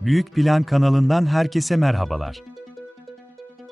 Büyük Plan kanalından herkese merhabalar.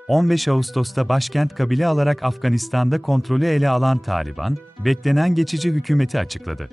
15 Ağustos'ta başkent Kabil'i alarak Afganistan'da kontrolü ele alan Taliban, beklenen geçici hükümeti açıkladı.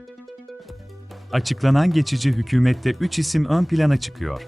Açıklanan geçici hükümette 3 isim ön plana çıkıyor.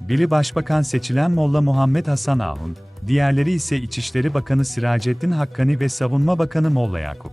Biri Başbakan seçilen Molla Muhammed Hasan Ahund, diğerleri ise İçişleri Bakanı Siracettin Hakkani ve Savunma Bakanı Molla Yakup.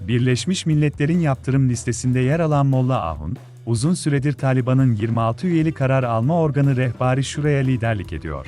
Birleşmiş Milletler'in yaptırım listesinde yer alan Molla Ahund, uzun süredir Taliban'ın 26 üyeli karar alma organı Rehbari Şura'ya liderlik ediyor.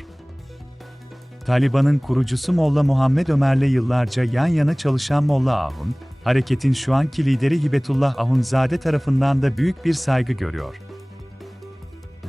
Taliban'ın kurucusu Molla Muhammed Ömer'le yıllarca yan yana çalışan Molla Ahund, hareketin şu anki lideri Hibetullah Ahundzade tarafından da büyük bir saygı görüyor.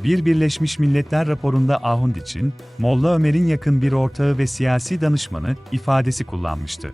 Bir Birleşmiş Milletler raporunda Ahund için, Molla Ömer'in yakın bir ortağı ve siyasi danışmanı ifadesi kullanmıştı.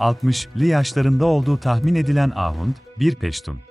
60'lı yaşlarında olduğu tahmin edilen Ahund, bir Peştun.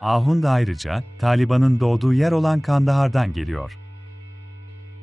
Ahund ayrıca, Taliban'ın doğduğu yer olan Kandahar'dan geliyor.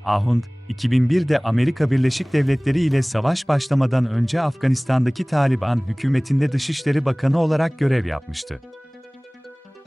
Ahund, 2001'de Amerika Birleşik Devletleri ile savaş başlamadan önce Afganistan'daki Taliban hükümetinde Dışişleri Bakanı olarak görev yapmıştı.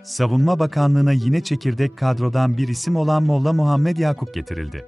Savunma Bakanlığı'na yine çekirdek kadrodan bir isim olan Molla Muhammed Yakup getirildi.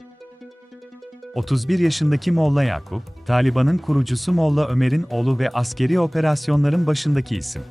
31 yaşındaki Molla Yakup, Taliban'ın kurucusu Molla Ömer'in oğlu ve askeri operasyonların başındaki isim.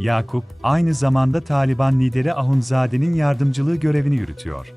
Yakup, aynı zamanda Taliban lideri Ahundzade'nin yardımcılığı görevini yürütüyor.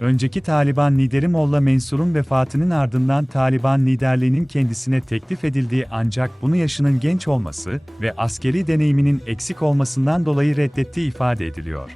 Önceki Taliban lideri Molla Mensur'un vefatının ardından Taliban liderliğinin kendisine teklif edildiği ancak bunu yaşının genç olması ve askeri deneyiminin eksik olmasından dolayı reddettiği ifade ediliyor.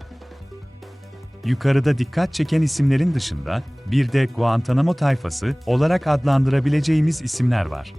Yukarıda dikkat çeken isimlerin dışında, bir de Guantanamo tayfası olarak adlandırabileceğimiz isimler var.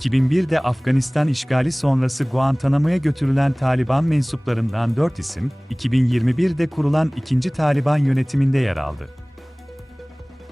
2001'de Afganistan işgali sonrası Guantanamo'ya götürülen Taliban mensuplarından 4 isim, 2021'de kurulan ikinci Taliban yönetiminde yer aldı.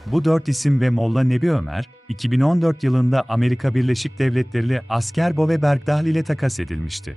Bu dört isim ve Molla Nebi Ömer, 2014 yılında Amerika Birleşik Devletleri ile asker Bove Bergdahl ile takas edilmişti.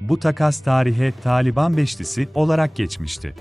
Bu takas tarihe Taliban Beşlisi olarak geçmişti.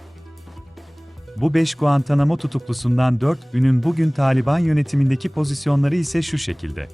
Bu 5 Guantanamo tutuklusundan 4'ünün bugün Taliban yönetimindeki pozisyonları ise şu şekilde.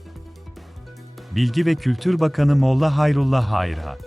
Bilgi ve Kültür Bakanı Molla Hayrullah Hayrha.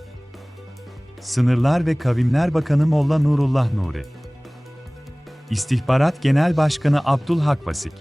Sınırlar ve Kavimler Bakanı Molla Nurullah Nuri. İstihbarat Genel Başkanı Abdulhak Vasik.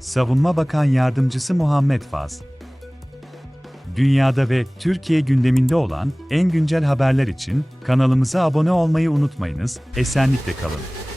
Savunma Bakan Yardımcısı Muhammed Faz. Dünyada ve Türkiye gündeminde olan en güncel haberler için kanalımıza abone olmayı unutmayınız. Esenlikle kalın.